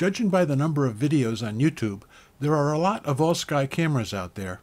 Judging by the number of videos on YouTube, there are a lot of all-sky cameras out there.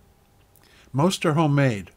Most are homemade.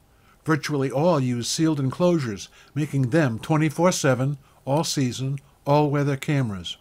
Virtually all use sealed enclosures, making them 24-7, all-season, all-weather cameras.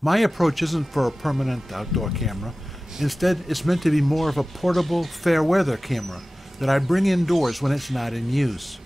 My approach isn't for a permanent outdoor camera. Instead, it's meant to be more of a portable, fair-weather camera that I bring indoors when it's not in use.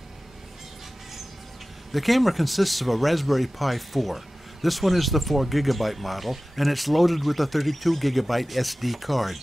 The camera consists of a Raspberry Pi 4. This one is the 4GB model, and it's loaded with a 32GB SD card.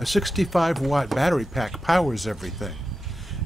A 65 watt battery pack powers everything.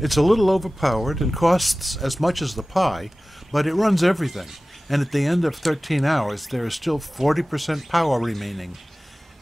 It's a little overpowered and costs as much as the Pi, but it runs everything, and at the end of 13 hours there is still 40% power remaining,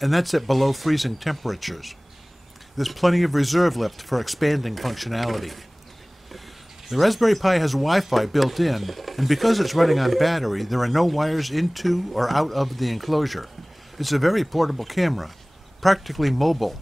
and that's at below freezing temperatures. There's plenty of reserve left for expanding functionality. The Raspberry Pi has Wi-Fi built in, and because it's running on battery, there are no wires into or out of the enclosure. It's a very portable camera, practically mobile.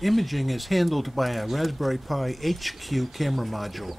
Imaging is handled by a Raspberry Pi HQ camera module.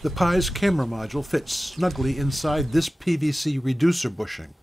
The Pi's camera module fits snugly inside this PVC reducer bushing.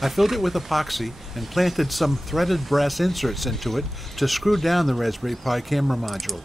I filled it with epoxy and planted some threaded brass inserts into it to screw down the Raspberry Pi camera module.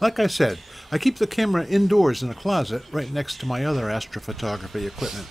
Like I said, I keep the camera indoors in a closet right next to my other astrophotography equipment.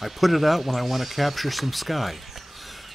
I put it out when I want to capture some sky.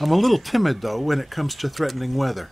I'm a little timid, though, when it comes to threatening weather.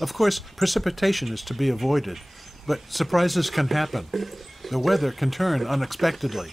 Of course, precipitation is to be avoided, but surprises can happen. The weather can turn unexpectedly.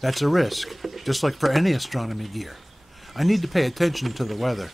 That's a risk, just like for any astronomy gear. I need to pay attention to the weather.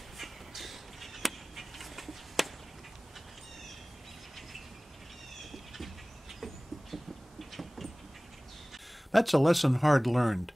That's a lesson hard learned.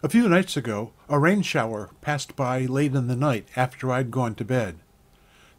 A few nights ago, a rain shower passed by late in the night after I'd gone to bed.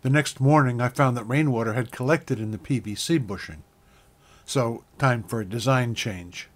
The next morning, I found that rainwater had collected in the PVC bushing. So, time for a design change.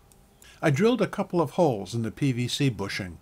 I drilled a couple of holes in the PVC bushing.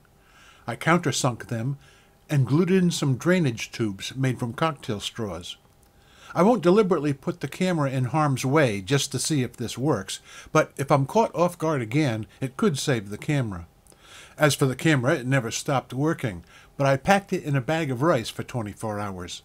I countersunk them and glued in some drainage tubes made from cocktail straws. I won't deliberately put the camera in harm's way just to see if this works, but if I'm caught off guard again, it could save the camera. As for the camera, it never stopped working, but I packed it in a bag of rice for 24 hours.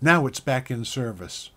Now it's back in service.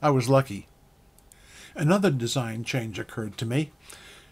I was lucky. Another design change occurred to me.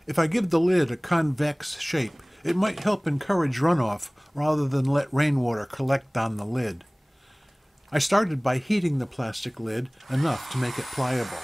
If I give the lid a convex shape, it might help encourage runoff rather than let rainwater collect on the lid. I started by heating the plastic lid enough to make it pliable.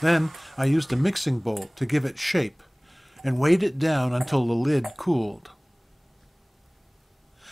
Then I used a mixing bowl to give it shape and weighed it down until the lid cooled.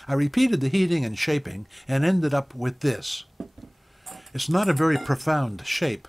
I repeated the heating and shaping and ended up with this. It's not a very profound shape,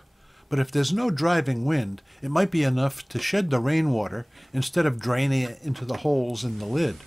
but if there's no driving wind, it might be enough to shed the rainwater instead of draining it into the holes in the lid.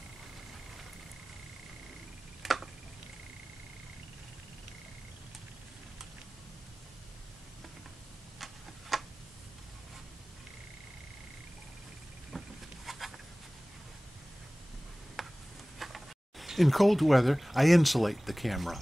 In cold weather, I insulate the camera.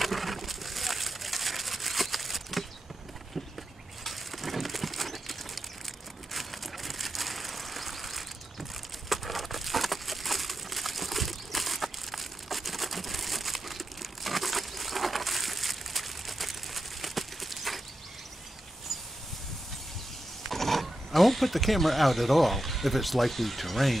I won't put the camera out at all if it's likely to rain,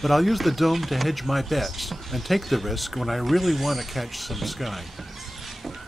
but I'll use the dome to hedge my bets and take the risk when I really want to catch some sky.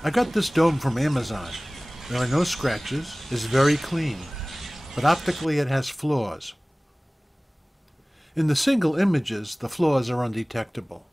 I got this dome from Amazon. There are no scratches, it's very clean, but optically it has flaws. In the single images, the flaws are undetectable.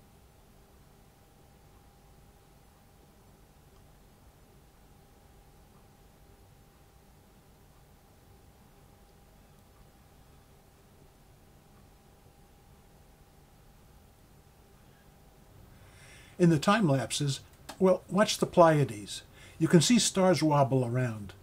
In the time lapses, well, watch the Pleiades. You can see stars wobble around.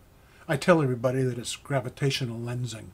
I tell everybody that it's gravitational lensing.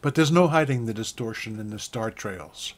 But there's no hiding the distortion in the star trails.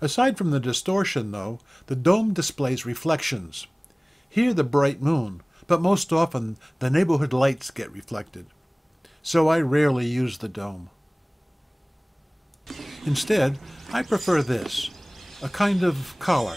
Aside from the distortion, though, the dome displays reflections. Here the bright moon, but most often the neighborhood lights get reflected. So I rarely use the dome. Instead, I prefer this, a kind of collar.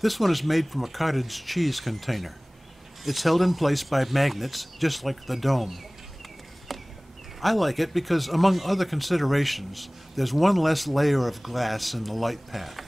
This one is made from a cottage cheese container. It's held in place by magnets, just like the dome. I like it because, among other considerations, there's one less layer of glass in the light path.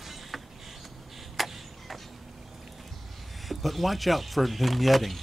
But watch out for vignetting.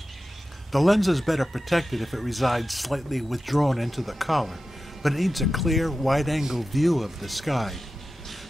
The lens is better protected if it resides slightly withdrawn into the collar, but it needs a clear, wide-angle view of the sky.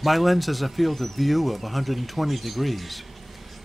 My lens has a field of view of 120 degrees.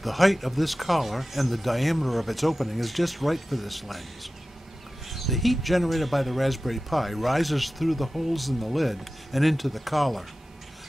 The height of this collar and the diameter of its opening is just right for this lens. The heat generated by the Raspberry Pi rises through the holes in the lid and into the collar.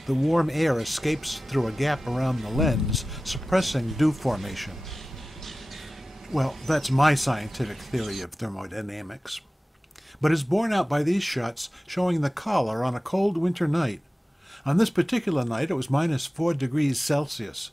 The warm air escapes through a gap around the lens, suppressing dew formation. Well, that's my scientific theory of thermodynamics. But is borne out by these shots showing the collar on a cold winter night. On this particular night, it was minus 4 degrees Celsius.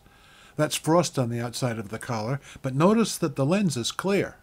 That's frost on the outside of the collar, but notice that the lens is clear.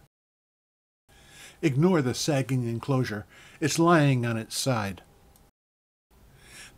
Ignore the sagging enclosure. It's lying on its side.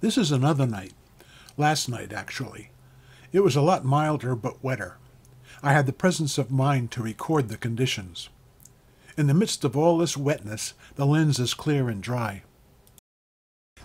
This is another night. Last night, actually. It was a lot milder but wetter. I had the presence of mind to record the conditions. In the midst of all this wetness, the lens is clear and dry.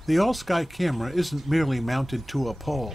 The all-sky camera isn't merely mounted to a pole.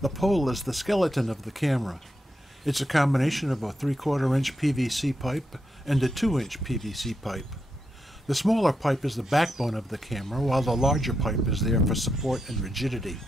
The pole is the skeleton of the camera. It's a combination of a 3 quarter inch PVC pipe and a 2 inch PVC pipe. The smaller pipe is the backbone of the camera, while the larger pipe is there for support and rigidity.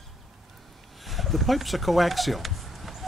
The pipes are coaxial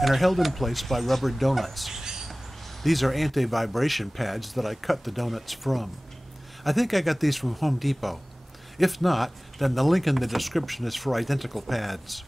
and are held in place by rubber donuts. These are anti-vibration pads that I cut the donuts from. I think I got these from Home Depot. If not, then the link in the description is for identical pads.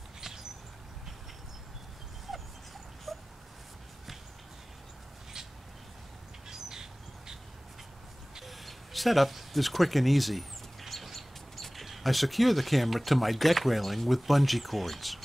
Setup is quick and easy. I secure the camera to my deck railing with bungee cords.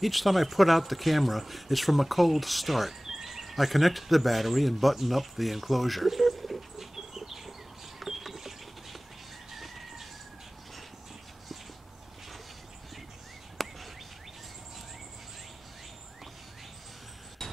Each time I put out the camera, it's from a cold start. I connect the battery and button up the enclosure.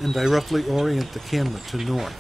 And I roughly orient the camera to north.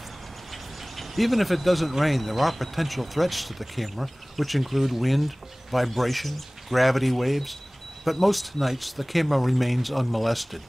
Even if it doesn't rain, there are potential threats to the camera, which include wind, vibration, gravity waves, but most nights the camera remains unmolested.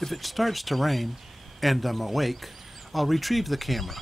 If it starts to rain, and I'm awake, I'll retrieve the camera.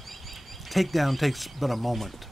Takedown takes but a moment.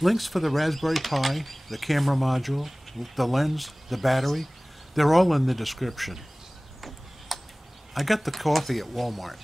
Links for the Raspberry Pi, the camera module, the lens, the battery, they're all in the description. I got the coffee at Walmart.